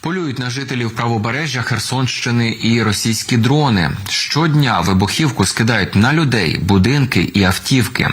Полюють на жителів правобережжя Херсонщини і російські дрони. Щодня вибухівку скидають на людей, будинки і автівки.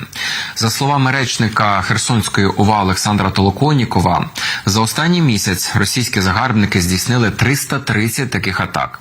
За словами речника Херсонської ОВА Олександра Толоконікова, за останній місяць російські загарбники здійснили 330 таких атак.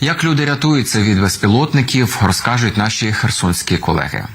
Як люди рятуються від безпілотників, розкажуть наші херсонські колеги.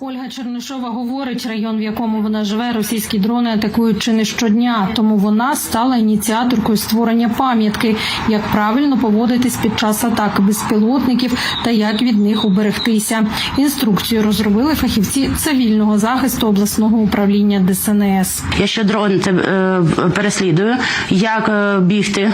Ольга Чернишова говорить, район, в якому вона живе, російські дрони атакують чи не щодня. Тому вона стала ініціаторкою створення пам'ятки, як правильно поводитись під час атаки безпілотників та як від них уберегтися. Інструкцію розробили фахівці цивільного захисту обласного управління ДСНС. Якщо дрон те, е, переслідує, як е, бігти,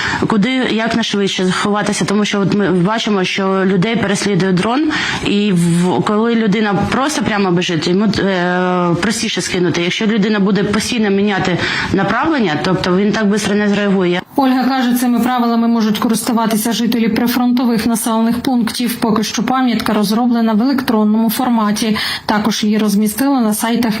куди як найшвидше заховатися, тому що от ми бачимо, що людей переслідує дрон, і в, коли людина просто прямо біжить, йому е, простіше скинути. Якщо людина буде постійно міняти направлення, тобто він так швидко не зреагує. Ольга каже, цими правилами можуть користуватися жителі прифронтових населених пунктів. Поки що пам'ятка розроблена в електронному форматі. Також її розмістили на сайтах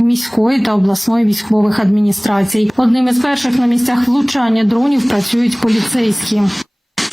міської та обласної військових адміністрацій. Одним із перших на місцях влучання дронів працюють поліцейські.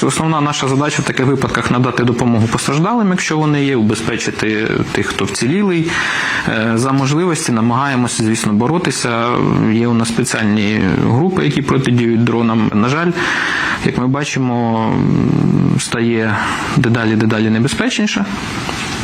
Основна наша задача в таких випадках надати допомогу постраждалим, якщо вони є, убезпечити тих, хто вцілілий. Е, За можливості намагаємося, звісно, боротися. Є у нас спеціальні групи, які протидіють дронам. На жаль, як ми бачимо, стає дедалі дедалі небезпечніше.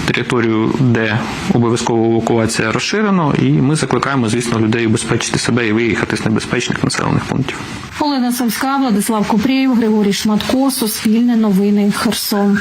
Територію, де обов'язкова евакуація розширено, і ми закликаємо, звісно, людей убезпечити себе і виїхати з небезпечних населених пунктів. Олена Сумська, Владислав Купрієв, Григорій Шматко, Суспільне новини, Херсон.